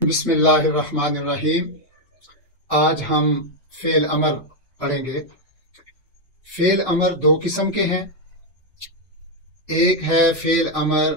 بسم اللہ الرحمن الرحیم۔ آج ہم فعل امر پڑھیں گے۔ فعل امر دو قسم کے ہیں۔ ایک ہے فعل امر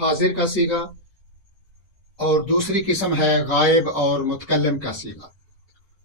حاضر کا سیگا اور دوسری قسم ہے غائب اور متکلم کا سیگا۔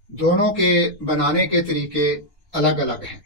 دونوں کے بنانے کے طریقے الگ الگ ہیں۔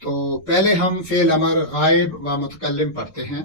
تو پہلے ہم فعل امر غائب و متکلم پڑھتے ہیں۔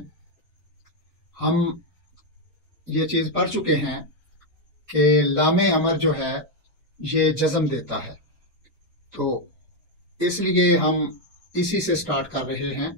ہم یہ چیز پڑھ چکے ہیں کہ لام امر جو ہے، یہ جزم دیتا ہے۔ تو اس لیے ہم اسی سے سٹارٹ کر رہے ہیں۔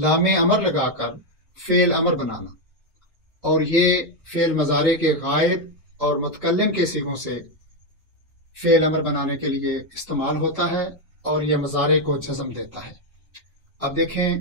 لام امر لگا کر فعل امر بنانا۔ اور یہ فعل مزارے کے غائب اور متکلم کے سگوں سے فعل امر بنانے کے لیے استعمال ہوتا ہے اور یہ مزارے کو جزم دیتا ہے۔ اب دیکھیں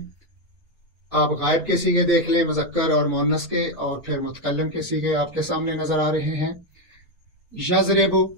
آپ غائب کے سیگے دیکھ لیں، مذکر اور مونس کے، اور پھر متکلم کے سیگے آپ کے سامنے نظر آ رہے ہیں۔ یزریبو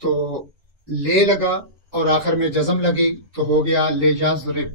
تو لے لگا اور آخر میں جزم لگی، تو ہو گیا لے یزرب۔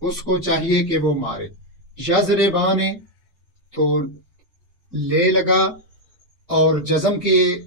اس کو چاہیے کہ وہ مارے۔ یزربانے تو لے لگا اور جزم کے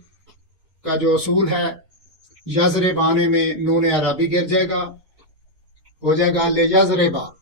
کا جو اصول ہے یزربانے میں نون عربی گر جائے گا۔ ہو جائے گا لے یزربا۔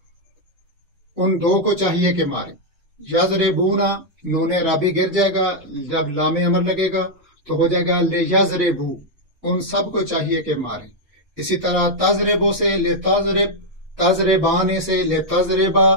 ان دو کو چاہیے کہ مارے۔ یزر بونا نون رابی گر جائے گا، جب لام امر لگے گا، تو ہو جائے گا لے یزر بو ان سب کو چاہیے کہ مارے۔ اسی طرح تازربو سے لے تازرب تازربانے سے لے تازربا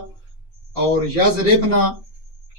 اور یزربنا،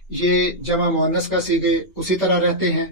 یہ جمع مونس کا سیگے اسی طرح رہتے ہیں۔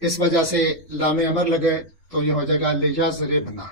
اس وجہ سے لام امر لگے، تو یہ ہو جائے گا لے یزربنا۔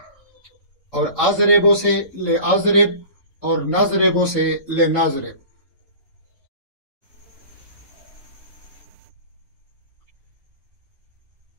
اور آزربو سے لے آزرب اور ناظربوں سے لے ناظرب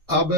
اب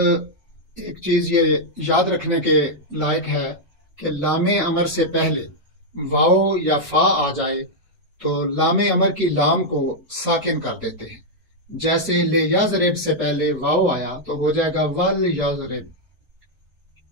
ایک چیز یہ یاد رکھنے کے لائق ہے کہ لام امر سے پہلے واؤ یا فا آ جائے تو لام امر کی لام کو ساکن کر دیتے ہیں۔ جیسے لے یازرب سے پہلے واؤ آیا تو ہو جائے گا ول یازرب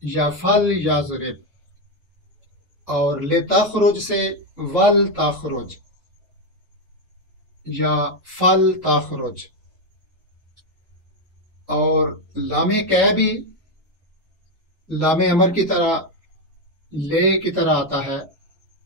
یا فل یازرب اور لے تاخرج سے ول تاخرج، یا فل تاخرج۔ اور لام بھی لام امر کی طرح، لے کی طرح آتا ہے،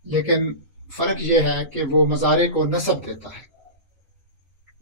لیکن فرق یہ ہے کہ وہ مزارے کو نصب دیتا ہے۔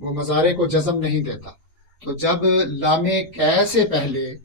وہ مزارے کو جزم نہیں دیتا۔ تو جب لام سے پہلے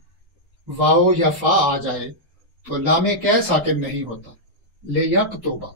واؤ یا فا آ جائے، تو لام ساکن نہیں ہوتا۔ لے یک توبہ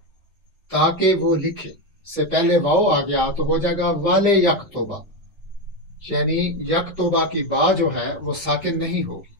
تاکہ وہ لکھے۔ سے پہلے واؤ آ گیا تو ہو جائے گا والے یک توبہ یعنی یک توبہ کی با جو ہے وہ ساکن نہیں ہوگی۔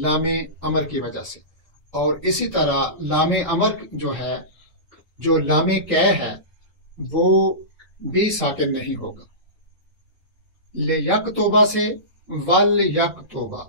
لام امر کی وجہ سے۔ اور اسی طرح لام امر جو ہے، جو لام کہ ہے، وہ بھی ساکن نہیں ہوگا۔ لے یک توبہ سے ول یک توبہ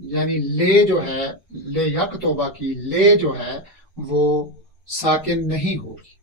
یعنی لے جو ہے، لے یک توبہ کی لے جو ہے، وہ ساکن نہیں ہوگی۔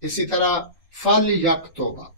اسی طرح فل یک توبہ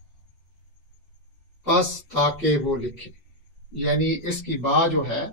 پس تاکہ وہ لکھے۔ یعنی اس کی با جو ہے،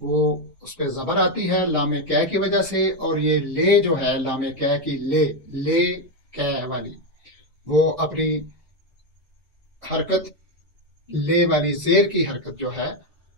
وہ اس پہ زبر آتی ہے لام کہ کی وجہ سے، اور یہ لے جو ہے لام کہ کی لے لے کہ والی۔ وہ اپنی حرکت، لے والی زیر کی حرکت جو ہے،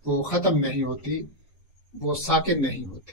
وہ ختم نہیں ہوتی۔ وہ ساکن نہیں ہوتی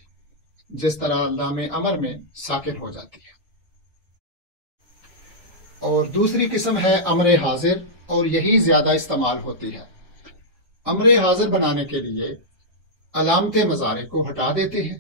جس طرح لام امر میں ساکن ہو جاتی ہے۔ اور دوسری قسم ہے امر حاضر، اور یہی زیادہ استعمال ہوتی ہے۔ امر حاضر بنانے کے لیے علامت مزارے کو ہٹا دیتے ہیں۔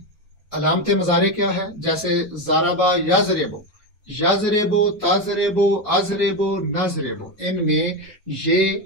علامت مزارے کیا ہے؟ جیسے زارابا یا زریبو یا زریبو تازریبو ازریبو نزریبو ان میں یہ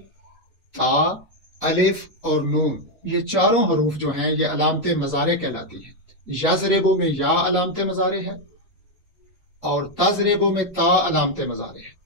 تا، الف اور نون یہ چاروں حروف جو ہیں، یہ علامت مزارے کہلاتی ہیں۔ یا زریبوں میں یا علامت مزارے ہے اور تازریبوں میں تا علامت مزارے ہے۔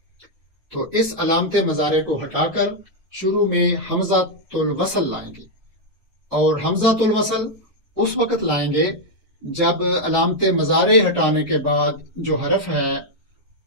تو اس علامت مزارے کو ہٹا کر شروع میں حمزہ الوصل لائیں گے۔ اور حمزہ الوصل اس وقت لائیں گے جب علامت مزارے ہٹانے کے بعد جو حرف ہے،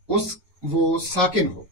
اس وہ ساکن ہو،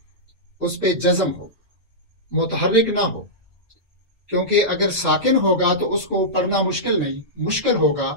اس پہ جزم ہو، متحرک نہ ہو۔ کیونکہ اگر ساکن ہوگا تو اس کو پڑھنا مشکل نہیں، مشکل ہوگا۔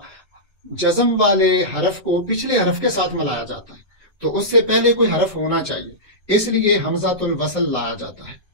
جزم والے حرف کو پچھلے حرف کے ساتھ ملایا جاتا ہے۔ تو اس سے پہلے کوئی حرف ہونا چاہیے۔ اس لیے حمزہ الوصل لایا جاتا ہے۔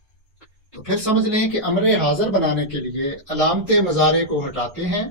تو پھر سمجھ لیں کہ امر حاضر بنانے کے لیے علامت مزارے کو ہٹاتے ہیں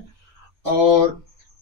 اور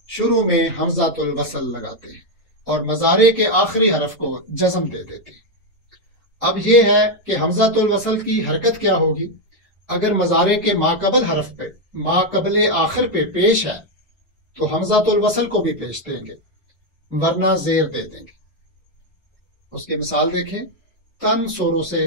شروع میں حمزات الوصل لگاتے ہیں اور مزارے کے آخری حرف کو جزم دے دیتے ہیں۔ اب یہ ہے کہ حمزات الوصل کی حرکت کیا ہوگی؟ اگر مزارے کے ماقبل حرف پہ، ماقبل آخر پہ پیش ہے، تو حمزات الوصل کو بھی پیش دیں گے، ورنہ زیر دے دیں گے۔ اس کی مثال دیکھیں، تن سوروں سے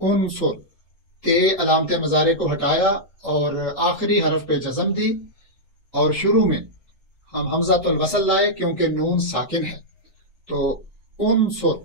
ان سور تے علامت مزارے کو ہٹایا اور آخری حرف پہ جزم دی، اور شروع میں ہم حمزات الوصل لائے کیونکہ نون ساکن ہے۔ تو ان سر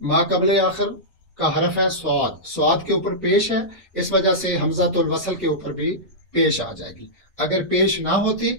ما قبل آخر کا حرف ہے سواد۔ سواد کے اوپر پیش ہے، اس وجہ سے حمزات الوصل کے اوپر بھی پیش آ جائے گی۔ اگر پیش نہ ہوتی،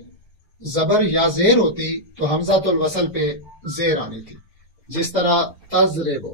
زبر یا زیر ہوتی، تو حمزات الوصل پہ زیر آنی تھی۔ جس طرح تزرب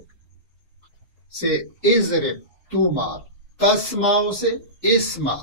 سے ازرب تو مار، تسماؤ سے اسما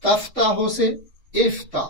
تفتاہو سے افتا،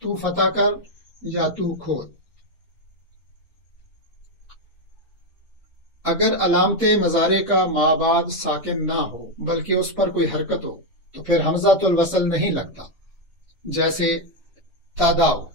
تو فتح کر یا تو کھول اگر علامت مزارے کا ماباد ساکن نہ ہو، بلکہ اس پر کوئی حرکت ہو، تو پھر حمزہ الوصل نہیں لگتا۔ جیسے، تاداؤ۔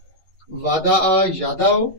وادا یاداؤ،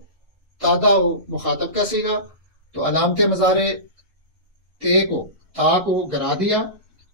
تاداؤ مخاطب کا سیگا۔ تو علامت مزارے تے کو، تا کو گرا دیا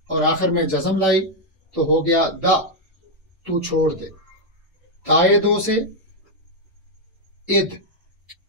اور آخر میں جزم لائی، تو ہو گیا دا، تو چھوڑ دے۔ تائے دو سے، اد۔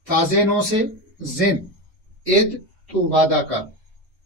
تازے نو سے، زن۔ اد۔ تو وعدہ کر۔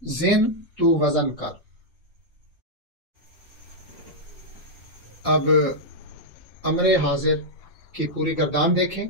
زن تو وزن کر۔ اب امر حاضر کی پوری گردان دیکھیں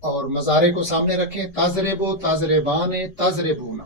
اور مزارے کو سامنے رکھیں۔ تازربو تازربان تازربونا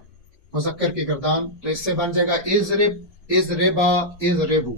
مذکر کی گردان تو اس سے بن جائے گا۔ ازرب ازربا ازربو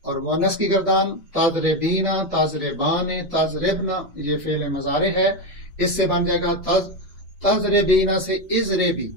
اور مونس کی گردان تازربینا تازربان تازربنا یہ فعل مزارے ہے۔ اس سے بن جائے گا تاز تازربینا سے ازربی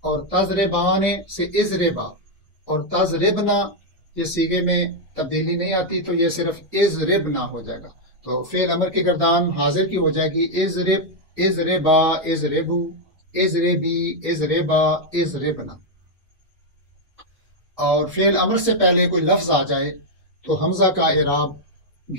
اور تازربان سے ازربا اور تازربنا یہ سیگے میں تبدیلی نہیں آتی تو یہ صرف ازربنا ہو جائے گا۔ تو فعل امر کی گردان حاضر کی ہو جائے گی۔ ازرب ازربا ازربو ازربی ازربا ازربنا اور فعل امر سے پہلے کوئی لفظ آ جائے تو حمزہ کا اعراب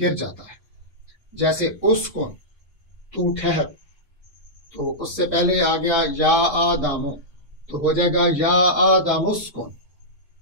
گر جاتا ہے۔ جیسے اس کو تو ٹھہر۔ تو اس سے پہلے آ گیا یا آدامو تو ہو جائے گا یا آدام اس کو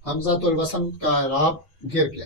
حمزہ تو الوسن کا اعراب گر گیا۔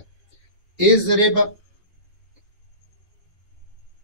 ازرب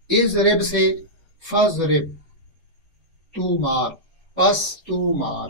ازرب سے فضرب تو مار، پس تو مار۔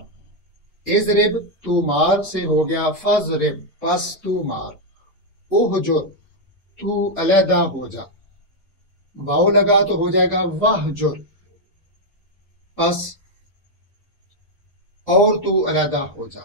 ازرب تو مار سے ہو گیا فضرب پس تو مار۔ اوہ جو تو علیحدہ ہو جا۔ واؤ لگا تو ہو جائے گا وہ جر۔ پس اور تو علیحدہ ہو جا۔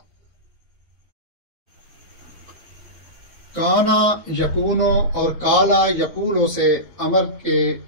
کانا یقونوں اور کالا یقونوں سے امر کے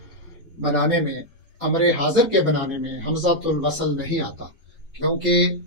بنانے میں، امر حاضر کے بنانے میں حمزہ الوصل نہیں آتا۔ کیونکہ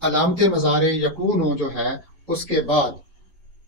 علامت مزار یقون جو ہے، اس کے بعد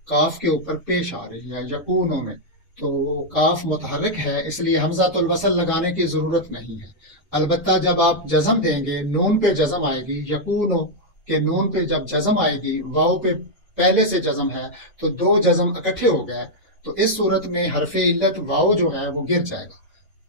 کاف کے اوپر پیش آ رہی ہے یقونوں میں۔ تو وہ کاف متحرک ہے، اس لیے حمزہ الوصل لگانے کی ضرورت نہیں ہے۔ البتہ جب آپ جزم دیں گے، نون پہ جزم آئے گی یقونوں کے نون پہ جب جزم آئے گی واؤ پہ پہلے سے جزم ہے، تو دو جزم اکٹھے ہو گئے، تو اس صورت میں حرف علت واؤ جو ہے، وہ گر جائے گا۔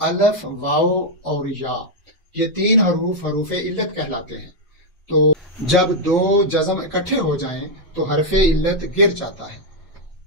الف واؤ اور یا، یہ تین حروف حروف علت کہلاتے ہیں۔ تو جب دو جزم اکٹھے ہو جائیں، تو حرف علت گر جاتا ہے۔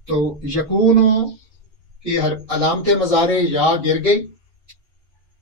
تو یقونوں کی علامت مزارے یا گر گئی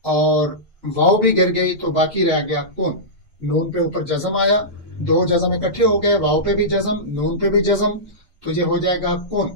اور واؤ بھی گر گئی تو باقی رہ گیا کن نون پہ اوپر جزم آیا، دو جزم اکٹھے ہو گئے، واؤ پہ بھی جزم، نون پہ بھی جزم، تو یہ ہو جائے گا کن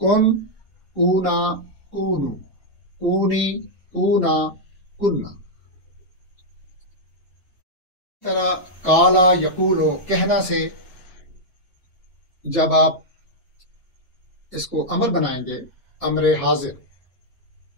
کن کونا کونو، کونی کونا کننا طرح کالا یقولو کہنا سے جب آپ اس کو امر بنائیں گے، امر حاضر۔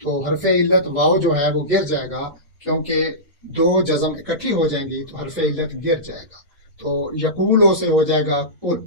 تو حرف علت واؤ جو ہے وہ گر جائے گا، کیونکہ دو جزم اکٹھی ہو جائیں گی، تو حرف علت گر جائے گا۔ تو یقولو سے ہو جائے گا کل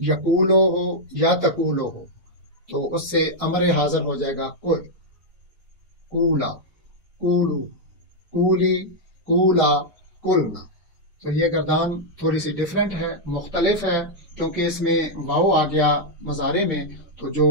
یقولو ہو یا تقولو ہو، تو اس سے امر حاضر ہو جائے گا کل کولا کولو کولی کولا کلنا تو یہ گردان تھوڑی سی ڈیفرنٹ ہے، مختلف ہے، کیونکہ اس میں واؤ آ گیا مزارے میں، تو جو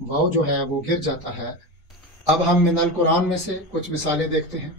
واؤ جو ہے وہ گر جاتا ہے۔ اب ہم من القرآن میں سے کچھ مثالیں دیکھتے ہیں۔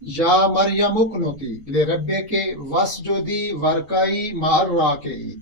یا مریم اکنوتی لے ربے کے وس جو دی ورکائی مار را کے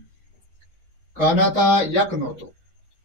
کانتا یکنوتو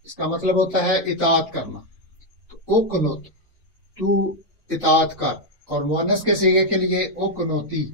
اس کا مطلب ہوتا ہے اطاعت کرنا۔ تو اکنوت تو اطاعت کر۔ اور مونس کے سیگے کے لیے اکنوتی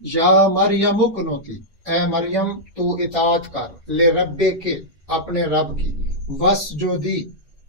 یا مریم اکنوتی اے مریم، تو اطاعت کر۔ لے ربے کے اپنے رب کی۔ وس جو دی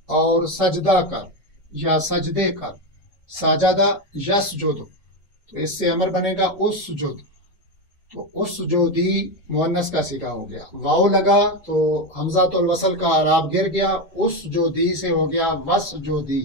اور سجدہ کر یا سجدے کر۔ ساجدہ، یس جو دو۔ تو اس سے امر بنے گا اس جد تو اس جو دی مونس کا سکا ہو گیا۔ واؤ لگا تو حمزہ الوصل کا عراب گر گیا۔ اس جو دی سے ہو گیا وس جو دی۔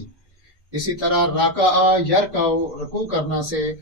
اسی طرح راکا یر کا رکو کرنا سے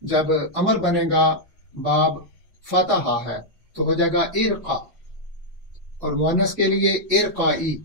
جب امر بنے گا، باب فتح ہے، تو ہو جائے گا ارقا۔ اور مونس کے لیے ارقائی،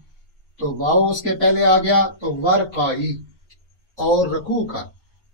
تو واؤ اس کے پہلے آ گیا، تو ورقائی۔ اور رکو کر۔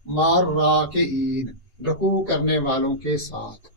مار را کے عید رکو کرنے والوں کے ساتھ۔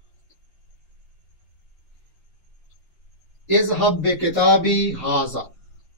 اذهب بے کتابی حاضا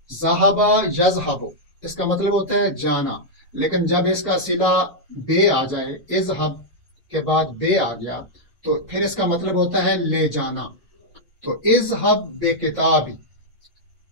زہبا یزہبو اس کا مطلب ہوتا ہے جانا۔ لیکن جب اس کا سلا بے آ جائے اذهب کے بعد بے آ گیا، تو پھر اس کا مطلب ہوتا ہے لے جانا۔ تو اذهب بے کتابی،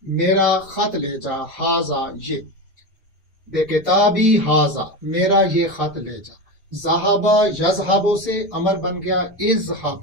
میرا خط لے جا حاضا یہ۔ بے کتابی حاضا میرا یہ خط لے جا۔ زہبا یزہبو سے امر بن گیا اذهب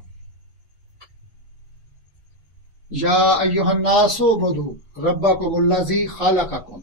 یا ایوہ الناس بدو ربکم اللذی خالقکم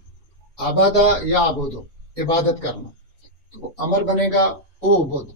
عبدا یا عبدو، عبادت کرنا۔ تو امر بنے گا او بد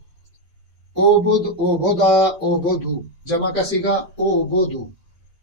او بد او بدا او بدو جمع کا سیگا او بدو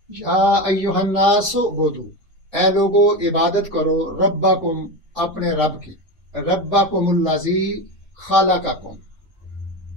یا ایوہ الناس بدو اے لوگو، عبادت کرو ربکم اپنے رب کی۔ ربکم اللذی خالقکم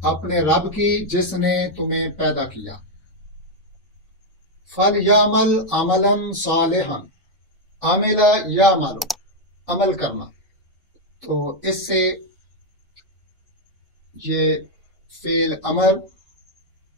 اپنے رب کی جس نے تمہیں پیدا کیا۔ فل یامل عملن صالحن عاملہ یا عمل کرنا۔ تو اس سے یہ فیل امر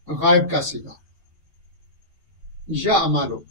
غائب کا سیگا۔ یا عملو۔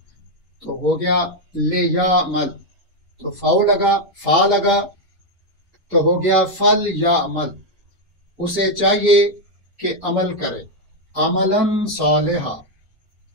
تو ہو گیا لے یا عمل۔ تو فاؤ لگا، فا لگا۔ تو ہو گیا فل یا عمل۔ اسے چاہیے کہ عمل کرے۔ عملاً صالحہ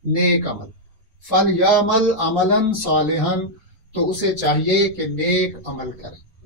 نیک عمل۔ فل یا عمل، عملاً صالحن تو اسے چاہیے کہ نیک عمل کرے۔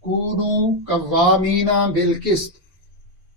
کونو قوامینا بالقسط،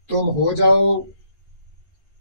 تم ہو جاؤ۔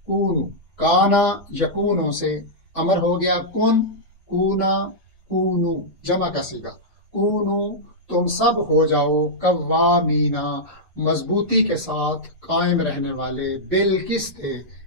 کونو، کانا یکونو سے امر ہو گیا۔ کن؟ کونا، کونو، جمع کا سیگا۔ کونو، تم سب ہو جاؤ۔ قوامینا مضبوطی کے ساتھ قائم رہنے والے۔ بالقسط،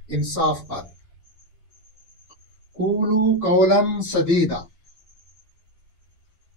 انصاف پر۔ کولو کولن سدیدہ۔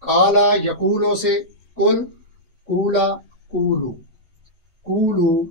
کالا یقولو سے کل، کولا کولو۔ کولو،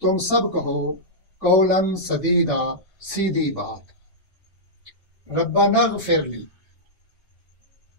تم سب کہو کولن سدیدہ، سیدھی بات۔ ربنا اغفر لی۔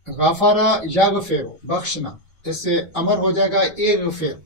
غفرا یغفر، بخشنا۔ اس سے امر ہو جائے گا، اغفر۔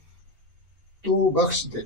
تو بخش دے۔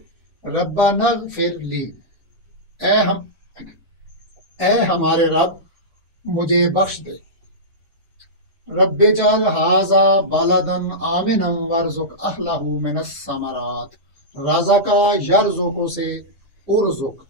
ربنا اغفر لی۔ اے ہم، اے ہمارے رب، مجھے بخش دے۔ رب جال حاضا بالدن آمنا ورزق اہلہ من السمرات رازقا یرزقو سے ارزق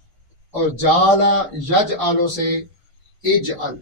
اور جالا یج آلو سے اجعل۔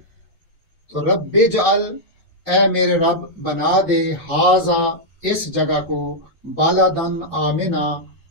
تو رب جعل اے میرے رب، بنا دے حاضا اس جگہ کو بالدن آمنا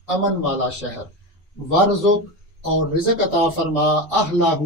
امن والا شہر۔ ورزق اور رزق عطا فرما اہلہ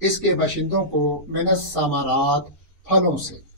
اس کے باشندوں کو من السمرات پھلوں سے۔